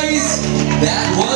boys. That was